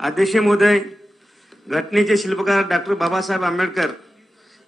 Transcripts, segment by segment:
अध्यक्ष महोदय घटनेचे शिल्पकार डॉक्टर बाबासाहेब आंबेडकर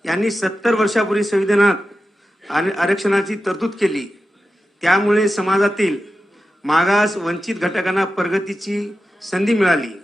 यांनी सत्तर वर्षापूर्वी संविधानात आरक्षणाची तरतूद केली. त्यामुळे समाजातील मागास वंचित घटकांना प्रगतीची संधी मिळाली.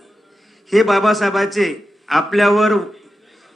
हे बाबासाहेबांचे आपल्यावर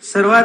सर्वात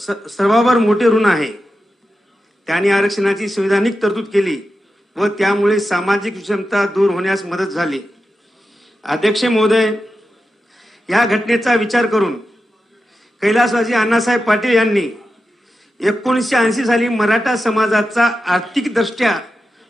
स- सर्वावर मोठे ऋण आहे. त्यांनी आरक्षणाची संविधानिक तरतूद केली व त्यामुळे सामाजिक विषमता दूर होण्यास मदत झाली. अध्यक्ष महोदय या घटनेचा विचार करून कैलासवासी अण्णासाहेब पाटील यांनी एकोणीसशे ऐंशी साली मराठा समाजाचा आर्थिकदृष्ट्या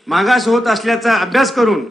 मागास होत असल्याचा अभ्यास करून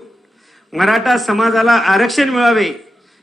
मराठा समाजाला आरक्षण मिळावे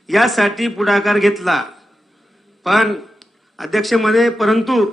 यासाठी पुढाकार घेतला. पण अध्यक्षमध्ये परंतु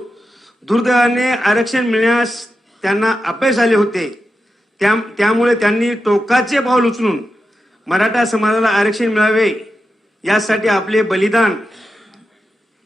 दुर्दैवाने आरक्षण मिळण्यास त्यांना अपयश आले होते. त्या त्यामुळे त्यांनी टोकाचे पाऊल उचलून मराठा समाजाला आरक्षण मिळावे यासाठी आपले बलिदान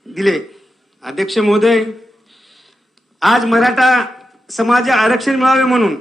दिले. अध्यक्ष महोदय आज मराठा समाज आरक्षण मिळावे म्हणून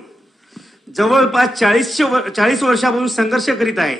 जवळपास चाळीसशे वर चाळीस वर्षापासून संघर्ष करीत आहे.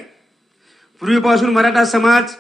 पूर्वीपासून मराठा समाज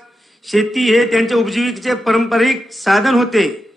शेती हे त्यांच्या उपजीविकेचे पारंपरिक साधन होते.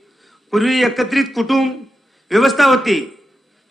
पूर्वी एकत्रित कुटुंब व्यवस्था होती.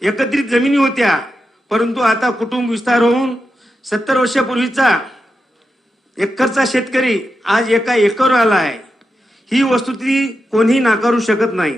एकत्रित जमिनी होत्या. परंतु आता कुटुंब विस्तार होऊन सत्तर वर्षापूर्वीचा एकरचा शेतकरी आज एका एकर आला आहे. ही वस्तुस्थिती कोणीही नाकारू शकत नाही.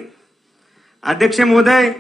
अध्यक्ष महोदय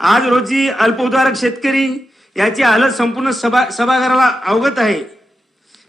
आज रोजी अल्पउदारक शेतकरी याची हालत संपूर्ण सभा सभागृहाला अवगत आहे.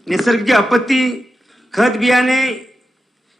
नैसर्गिक आपत्ती खत बियाणे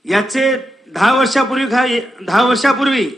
याचे दहा वर्षापूर्वी खा दहा वर्षापूर्वी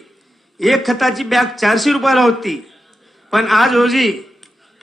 एक खताची बॅग चारशे रुपयाला होती. पण आज रोजी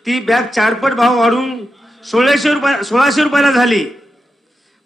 ती बॅग चारपट भाव वाढून सोळाशे रुपया सोळाशे रुपयाला झाली.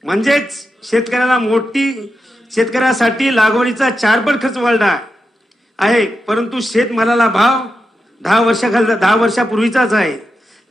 म्हणजेच शेतकऱ्याला मोठी शेतकऱ्यासाठी लागवडीचा चारपट खर्च वाढला आहे. परंतु शेतमालाला भाव दहा वर्षाखालचा दहा वर्षापूर्वीचाच आहे.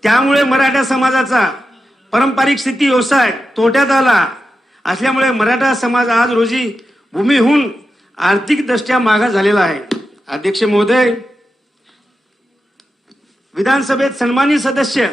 त्यामुळे मराठा समाजाचा पारंपरिक शेती व्यवसाय तोट्यात आला असल्यामुळे मराठा समाज आज रोजी भूमीहून आर्थिकदृष्ट्या मागा झालेला आहे. अध्यक्ष महोदय विधानसभेत सन्मानित सदस्य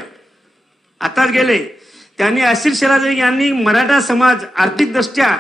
आताच गेले. त्यांनी असिर शराजई यांनी मराठा समाज आर्थिकदृष्ट्या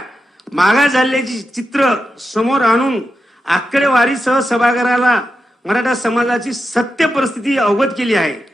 मागा झाल्याची चित्र समोर आणून आकडेवारीसह सभागृहाला मराठा समाजाची सत्य परिस्थिती अवगत केली आहे.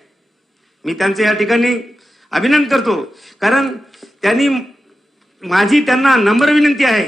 मी त्यांचे या ठिकाणी अभिनंदन करतो. कारण त्यांनी माझी त्यांना नम्र विनंती आहे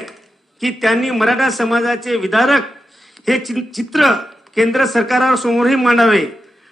की त्यांनी मराठा समाजाचे विधारक हे चि- चित्र केंद्र सरकारावर समोरही मांडावे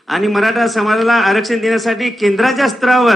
आणि मराठा समाजाला आरक्षण देण्यासाठी केंद्राच्या स्तरावर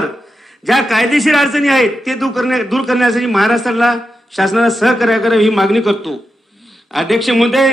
ज्या कायदेशीर अडचणी आहेत ते दूर करण्या दूर करण्यासाठी महाराष्ट्राला शासनाला सहकार्य करावे ही मागणी करतो. अध्यक्ष महोदय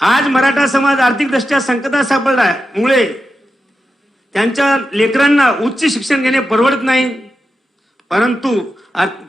आज मराठा समाज आर्थिकदृष्ट्या संकटात सापडल्यामुळे त्यांच्या लेकरांना उच्च शिक्षण घेणे परवडत नाही. परंतु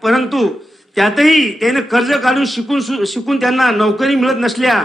परंतु त्यातही त्याने कर्ज काढून शिकून शिकून त्यांना नोकरी मिळत नसल्या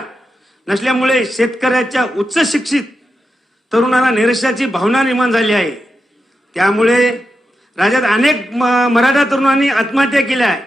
नसल्यामुळे शेतकऱ्याच्या उच्च शिक्षित तरुणांना निराशाची भावना निर्माण झाली आहे. त्यामुळे राज्यात अनेक म- मराठा तरुणांनी आत्महत्या केल्या आहे.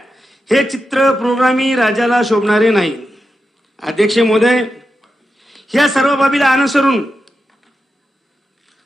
हे चित्र प्रोग्रामी राजाला शोभणारे नाही अध्यक्ष महोदय ह्या सर्व बाबीला अनुसरून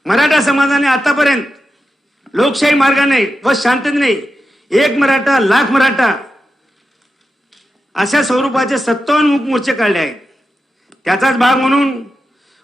मराठा समाजाने आतापर्यंत लोकशाही मार्गाने व शांततेने एक मराठा लाख मराठा अशा स्वरूपाचे सत्तावन्न मुख मोर्चे काढले आहेत त्याचाच भाग म्हणून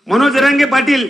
मनोज रंगे पाटील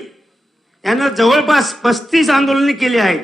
यांना जवळपास पस्तीस आंदोलने केली आहेत.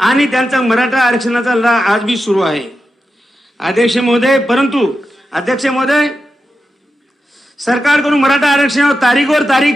आणि त्यांचा मराठा आरक्षणाचा लढा आज बी सुरू आहे. अध्यक्ष महोदय परंतु अध्यक्ष महोदय सरकारकडून मराठा आरक्षणावर तारीखवर तारीख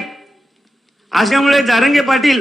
असल्यामुळे जारंगे पाटील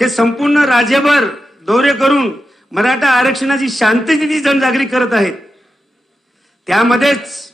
हे संपूर्ण राज्यभर दौरे करून मराठा आरक्षणाची शांततेची जनजागृती करत आहेत. त्यामध्येच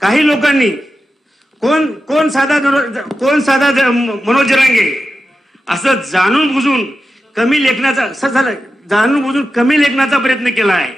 काही लोकांनी कोण कोण साधा कोण साधा ज- मनोज रांगे असं जाणून बुजून कमी लेखनाचा असं झालं जाणून बुजून कमी लेखनाचा प्रयत्न केला आहे.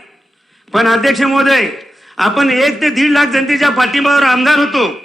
पण अध्यक्ष महोदय आपण एक ते दीड लाख जनतेच्या पाठिंबावर आमदार होतो.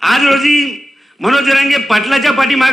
आज रोजी मनोज रांगे पाटलाच्या पाठीमाग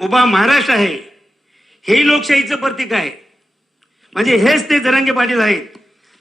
उभा महाराष्ट्र आहे. हे लोकशाहीचं प्रतीक आहे. म्हणजे हेच ते जरांगे पाटील आहेत.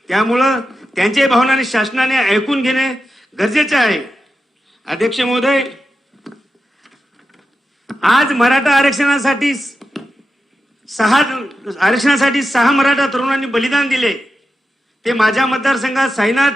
त्यामुळं त्यांच्या भावनाने शासनाने ऐकून घेणे गरजेचे आहे. अध्यक्ष महोदय आज मराठा आरक्षणासाठी सहा आरक्षणासाठी सहा मराठा तरुणांनी बलिदान दिले. ते माझ्या मतदारसंघात साईनाथ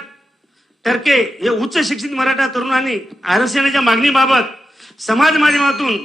टर्के हे उच्च शिक्षित मराठा तरुणांनी आरक्षणाच्या मागणीबाबत समाज माध्यमातून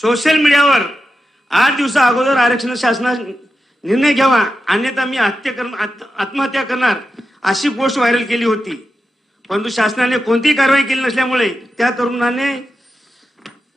सोशल मीडियावर आठ दिवसा अगोदर आरक्षण शासना निर्णय घ्यावा अन्यथा मी हत्या कर आत्महत्या करणार अशी पोस्ट व्हायरल केली होती. परंतु शासनाने कोणतीही कारवाई केली नसल्यामुळे त्या तरुणाने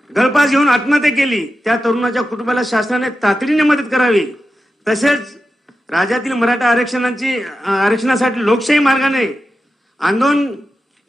गळपास घेऊन आत्महत्या केली. त्या तरुणाच्या कुटुंबाला शासनाने तातडीने मदत करावी. तसेच राज्यातील मराठा आरक्षणाची आरक्षणासाठी लोकशाही मार्गाने आंदोलन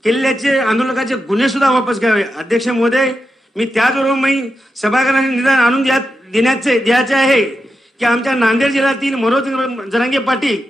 केल्याचे आंदोलकाचे गुन्हे सुद्धा वापस घ्यावे. अध्यक्ष महोदय मी त्याचबरोबर मी सभागृहाने निदान आणून द्या देण्याचे द्यायचे आहे की आमच्या नांदेड जिल्ह्यातील मनोज जरांगे पाटील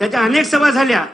त्याच्या अनेक सभा झाल्या.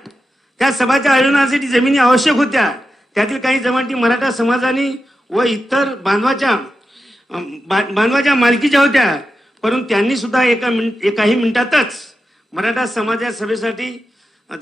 त्या सभाच्या आयोजनासाठी जमिनी आवश्यक होत्या. त्यातील काही जमाती मराठा समाजाने व इतर बांधवाच्या बा- बांधवाच्या मालकीच्या होत्या. परंतु त्यांनी सुद्धा एका मिनिट एकाही मिनिटातच मराठा समाजा सभेसाठी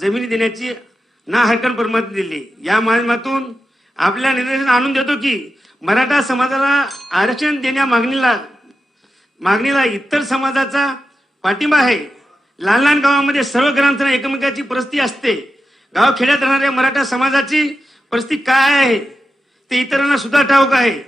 जमिनी देण्याची ना हरकत परमानती दिली. या माध्यमातून आपल्या निर्देशन आणून देतो की मराठा समाजाला आरक्षण देण्या मागणीला मागणीला इतर समाजाचा पाठिंबा आहे. लहान लहान गावामध्ये सर्व ग्रामस्थांना एकमेकाची परिस्थिती असते. गाव खेड्यात राहणाऱ्या मराठा समाजाची परिस्थिती काय आहे ते इतरांना सुद्धा ठाऊक आहे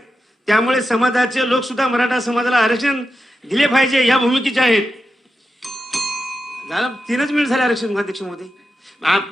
त्यामुळे समाजाचे लोक सुद्धा मराठा समाजाला आरक्षण दिले पाहिजे या भूमिकेचे आहेत झालं तीनच मिनिट झाले आरक्षण अध्यक्ष मोदी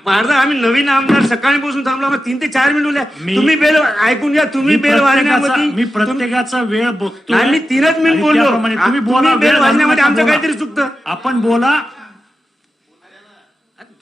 भारतात आम्ही नवीन आमदार सकाळीपासून थांबलो आम्हाला तीन ते चार मिनिट उरल्या मी- तुम्ही बेल ऐकून घ्या तुम्ही बेल वाजण्यामध्ये मी प्रत्येकाचा वेळ बघतो मी तीनच मिनिट बोललो. तुम्ही बोला वाजण्यामध्ये आमचं काहीतरी. चुकतं. आपण बोला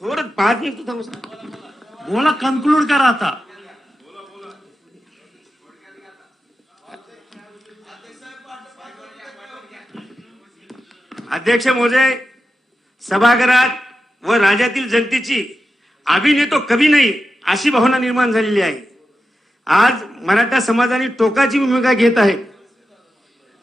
थोडं पाच मिनिट थांबा बोला कन्क्लूड करा आता. अध्यक्ष मोजे सभागृहात व राज्यातील जनतेची अभिनेतो कवी नाही अशी भावना निर्माण झालेली आहे. आज मराठा समाजाने टोकाची भूमिका घेत आहे.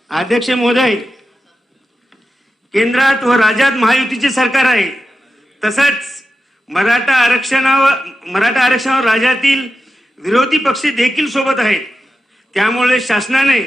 अध्यक्ष मोदय केंद्रात व राज्यात महायुतीचे सरकार आहे. तसंच मराठा आरक्षणावर मराठा आरक्षणावर राज्यातील विरोधी पक्ष देखील सोबत आहेत. त्यामुळे शासनाने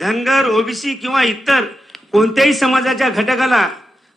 धनगर ओबीसी किंवा इतर कोणत्याही समाजाच्या घटकाला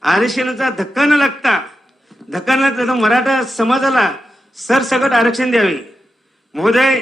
आरक्षणाचा धक्का न लागता धक्का न लागता मराठा समाजाला सरसकट आरक्षण द्यावे. महोदय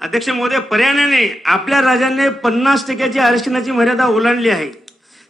अध्यक्ष महोदय पर्यायाने आपल्या राज्याने पन्नास टक्क्याची आरक्षणाची मर्यादा ओलांडली आहे.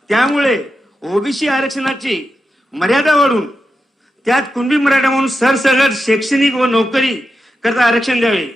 त्यामुळे ओबीसी आरक्षणाची मर्यादा वाढून त्यात कुणबी मराठा म्हणून सरसगट शैक्षणिक व नोकरी करता आरक्षण द्यावे.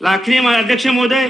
लाखनी अध्यक्ष महोदय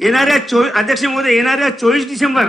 येणाऱ्या चोवीस अध्यक्ष महोदय येणाऱ्या चोवीस डिसेंबर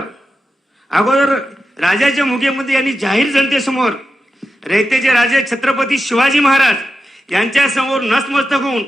अगोदर राजाच्या मुख्यमंत्री यांनी जाहीर जनतेसमोर रयतेचे राजे छत्रपती शिवाजी महाराज यांच्या समोर नसमस्तक होऊन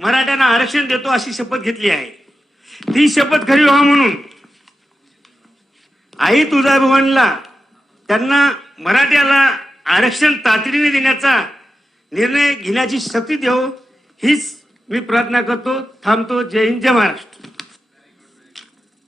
मराठ्यांना आरक्षण देतो अशी शपथ घेतली आहे. ती शपथ खरी व्हा म्हणून आई तुळजाभवानीला त्यांना मराठ्याला आरक्षण तातडीने देण्याचा निर्णय घेण्याची शक्ती देऊ हीच मी प्रार्थना करतो. थांबतो. जय हिंद जय महाराष्ट्र.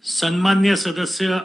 सन्मान्य सदस्य